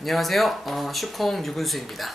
안녕하세요. 어, 슈콩 유근수입니다.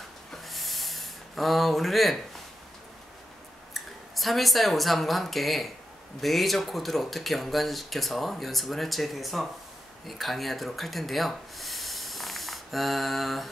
어, 오늘은 31453과 함께 메이저 코드를 어떻게 연관시켜서 연습을 할지에 대해서 강의하도록 할 텐데요. 어,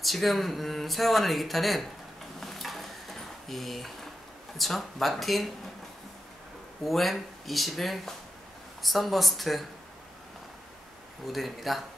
지금 음, 사용하는 이 기타는 이 그쵸? 마틴 OM21 썬버스트 모델입니다.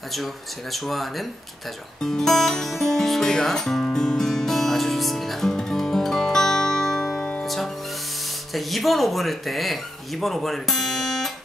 아주 제가 좋아하는 기타죠. 소리가 아주 좋습니다. 그쵸? 자, 2번, 5번일 때, 2번, 5번을 이렇게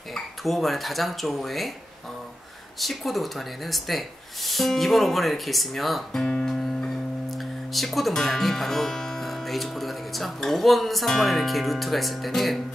예, 도어반의 다장조에 어, C코드부터 했을 때 2번, 5번에 이렇게 있으면 음, C코드 모양이 바로 어, 메이저 코드가 되겠죠. 5번, 3번에 이렇게 루트가 있을 때는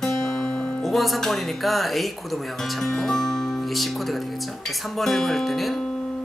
어, 5번, 3번이니까 A 코드 모양을 잡고 이게 C 코드가 되겠죠. 3번, 1번 할 때는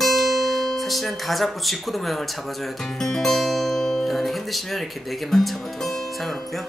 사실은 다 잡고 G 코드 모양을 잡아줘야 되는 그 힘드시면 이렇게 4개만 잡아도 상관없고요.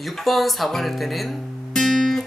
6번, 4번 할 때는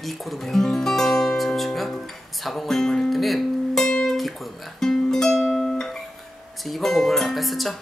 E 코드 모양 잡으시고요. 4번과 2번 할 때는 D 코드 모양. 그래서 2번, 5번을 아까 했었죠.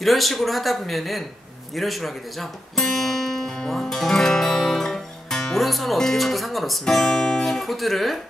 이런 식으로 하다 보면은 이런 식으로 하게 되죠. 2번, 5번. 오른손은 어떻게 쳐도 상관없습니다. 코드를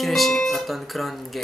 식 어떤 그런 게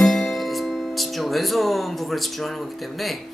집중 왼손 부분에 집중하는 거기 때문에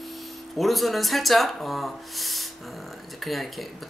오른손은 살짝 어, 어 이제 그냥 이렇게 뭐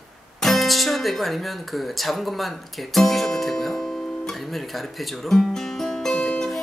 치셔도 되고 아니면 그 잡은 것만 이렇게 튕기셔도 되고요. 아니면 이렇게 아르페지오로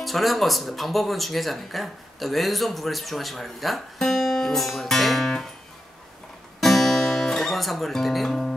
저는 상관없습니다. 방법은 중요하지 않을까요? 일단 왼손 부분에 집중하시기 바랍니다. 2번 5번 때 5번 3번일 때는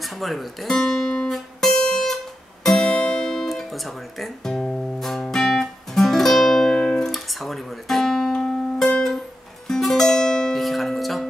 3번 1번 때 2번 4번일 땐? 4번 2번일 땐? 이렇게 가는 거죠?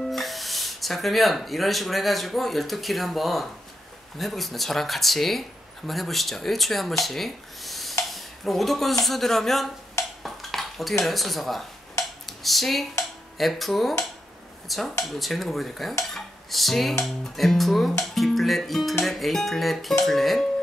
자 그러면 이런 식으로 해가지고 12키를 한번, 해보겠습니다. 저랑 같이 한번 해보시죠. 1초에 한 번씩. 그럼 5도권 순서대로 하면 어떻게 돼요 순서가? C, F 그쵸? 뭐 재밌는 거 보여드릴까요? C, F, B 플랫, E 플랫, A 플랫, D 플랫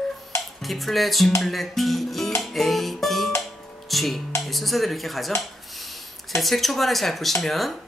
D 플랫, G 플랫, B, E, A, D, G 순서대로 이렇게 가죠. 제 책 초반에 잘 보시면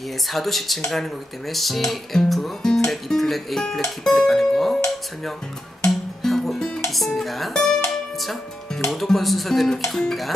예, 4도씩 증가하는 거기 때문에 C, F, B 플랫, E 플랫, A 플랫, D 플랫 가는 거 설명하고 있습니다. 그렇죠? 5도권 순서대로 이렇게 갑니다.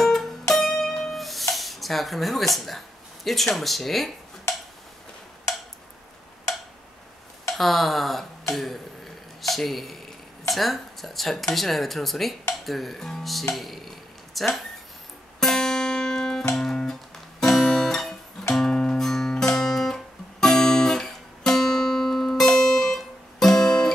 자, 그러면 해보겠습니다. 1초에 한 번씩 하나, 둘, 시작. 자, 잘 들리시나요? 메트론 소리? 둘, 시작.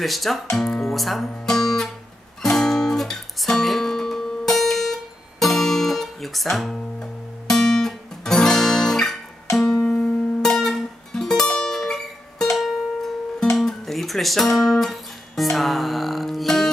플랫이죠? 5, 3 3, 1 6, 4 네, E 플랫이죠? 4, 2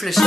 D 플랫이죠?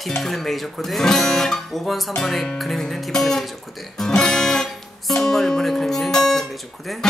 D 플랫 메이저 코드. 5번, 3번에 그림 있는 D 플랫 메이저 코드. 3번, 1번에 그림 있는 D 플랫 메이저 코드.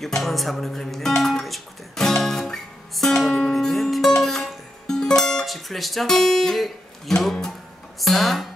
6번, 4번에 그림 있는 D 플랫 메이저 코드. 4번, 2번에 있는 D 플랫 메이저 코드. G 플랫이죠? 1, 6, 4 4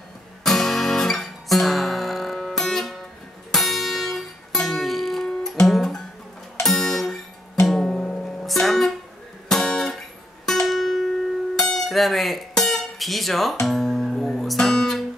B죠? 5 3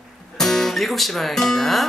7시 방향입니다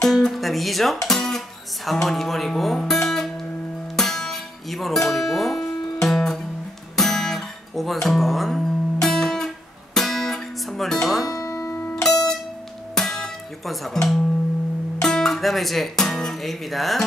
그 다음에 2죠? 4번, 2번이고 2번, 5번이고 5번, 3번 3번, 2번 6번, 4번 그 다음에 이제 A입니다.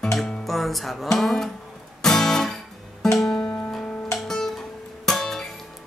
6번, 4번.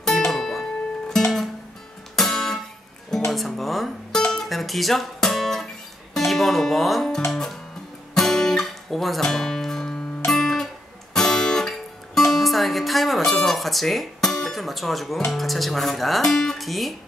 2번, 5번. 5번, 3번. 그 다음에 D죠? 2번, 5번. 5번, 3번. 항상 이렇게 타임을 맞춰서 같이 배틀 맞춰가지고 같이 하시기 바랍니다. D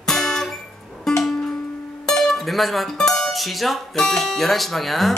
맨 마지막 G죠? 12시, 11시 방향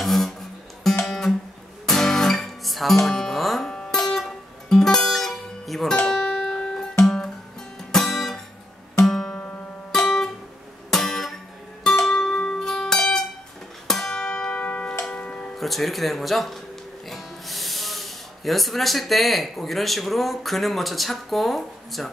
4번, 2번 2번, 5번 그렇죠. 이렇게 되는 거죠. 네. 연습을 하실 때 꼭 이런 식으로 근음 먼저 찾고 그죠?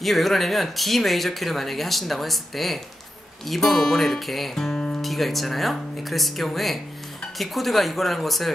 이게 왜 그러냐면 D 메이저 키를 만약에 하신다고 했을 때 2번, 5번에 이렇게 D가 있잖아요. 네, 그랬을 경우에 D 코드가 이거라는 것을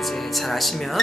이제 잘 아시면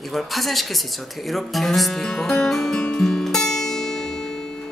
이걸 파생시킬 수 있죠. 어떻게 이렇게 할 수도 있고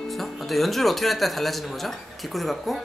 그래서 연주를 어떻게 할에 따라 달라지는 거죠. D 코드 갖고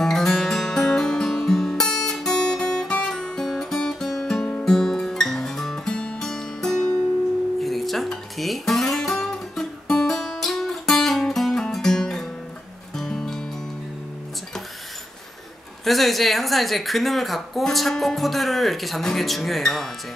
그래서 이제 항상 이제 근음을 갖고 찾고 코드를 이렇게 잡는 게 중요해요. 이제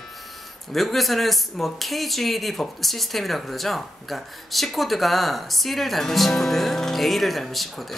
외국에서는 뭐 CAGED 법 시스템이라 그러죠. 그러니까 C 코드가 C를 닮은 C 코드, A를 닮은 C 코드,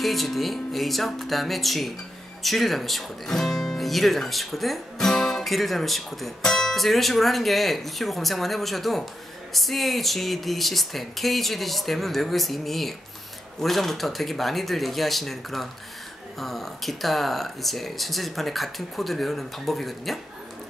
CAGED, A죠. 그 다음에 G, G를 닮은 C 코드, E를 닮은 C 코드, D를 닮은 C 코드. 그래서 이런 식으로 하는 게 유튜브 검색만 해보셔도 CAGED 시스템, CAGED 시스템은 외국에서 이미 오래전부터 되게 많이들 얘기하시는 그런 어, 기타 이제 전체 지판의 같은 코드를 외우는 방법이거든요.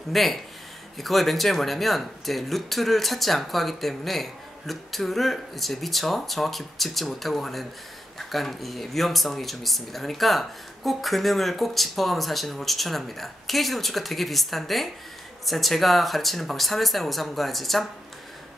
근데 그거의 맹점이 뭐냐면 이제 루트를 찾지 않고 하기 때문에 루트를 이제 미처 정확히 짚지 못하고 하는 약간 이 위험성이 좀 있습니다. 그러니까 꼭 근음을 꼭 짚어가면서 하시는 걸 추천합니다. 케이지 도축과 되게 비슷한데 일단 제가 가르치는 방식 31353과 이제 짬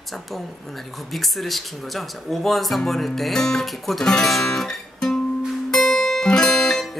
짬뽕은 아니고 믹스를 시킨 거죠. 5번, 3번일 때 이렇게 코드를 해주고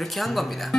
이렇게 한 겁니다.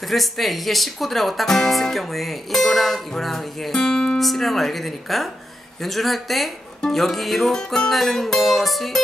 그랬을 때 이게 C 코드라고 딱 했을 경우에 이거랑 이거랑 이게 C라는 걸 알게 되니까 연주를 할 때 여기로 끝나는 것이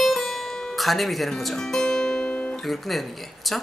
가늠이 되는 거죠. 여기로 끝내는 게 그렇죠?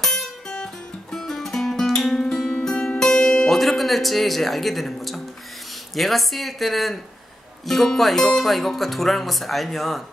어디로 끝낼지 이제 알게 되는 거죠. 얘가 쓰일 때는 이것과 이것과 이것과 도라는 것을 알면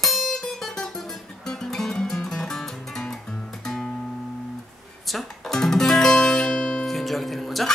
그렇죠? 이렇게 연주하게 되는 거죠.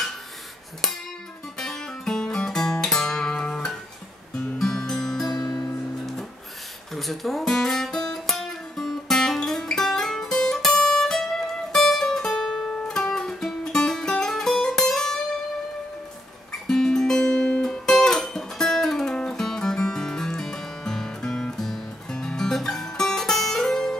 여기서도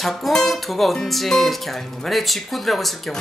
잡고 도가 어딘지 이렇게 알고 만약에 G 코드라고 했을 경우에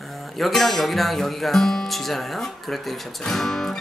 어, 여기랑 여기랑 여기가 G잖아요. 그럴 때 이렇게 잡잖아요.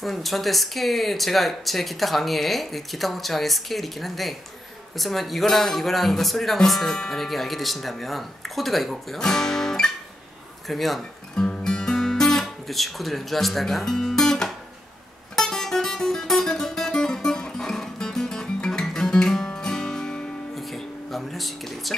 그럼 저한테 스케일 제가 제 기타 강의에 기타 공책 강의 스케일이 있긴 한데 그래서 만 이거랑 이거랑 이거 소리랑 것을 만약에 알게 되신다면 코드가 이거고요. 그러면 이렇게 G 코드를 연주하시다가 할 수 있게 되겠죠.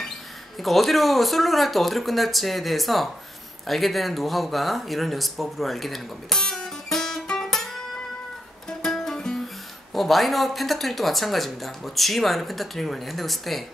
그러니까 어디로 솔로를 할 때 어디로 끝날지에 대해서 알게 되는 노하우가 이런 연습법으로 알게 되는 겁니다. 뭐 마이너 펜타토닉도 마찬가지입니다. 뭐 G 마이너 펜타토닉을 많이 한다고 했을 때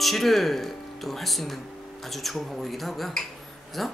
G를 또 할 수 있는 아주 좋은 방법이기도 하고요. 그래서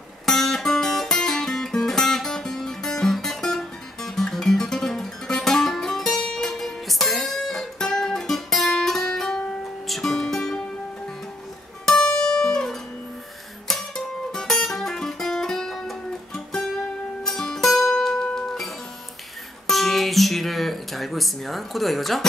코드가 이거죠?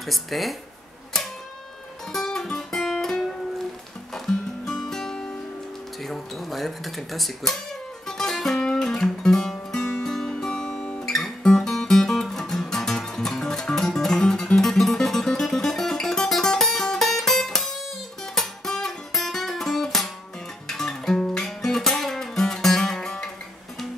그랬을 때 자, 이런 것도 마이너 펜타토닉도 할수 있고요.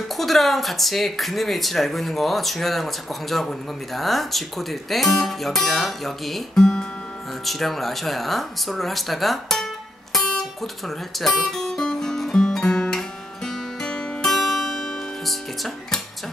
그 코드랑 같이 근음의 위치를 알고 있는 거 중요하다는 거 자꾸 강조하고 있는 겁니다. G 코드일 때 여기랑 여기 어, G랑을 아셔야 솔로를 하시다가 코드 톤을 할지라도 할 수 있겠죠? 그렇죠?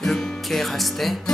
이렇게 갔을 때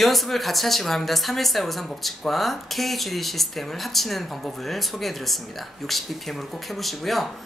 이 연습을 같이 하시기 바랍니다. 31453 법칙과 KGD 시스템을 합치는 방법을 소개해 드렸습니다. 60bpm으로 꼭 해보시고요.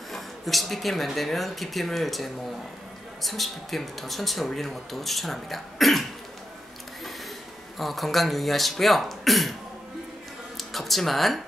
60bpm 안 되면 bpm을 이제 뭐 30bpm부터 천천히 올리는 것도 추천합니다. 어, 건강 유의하시고요. 덥지만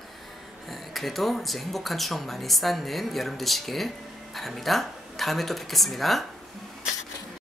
에, 그래도 이제 행복한 추억 많이 쌓는 여름 되시길 바랍니다. 다음에 또 뵙겠습니다.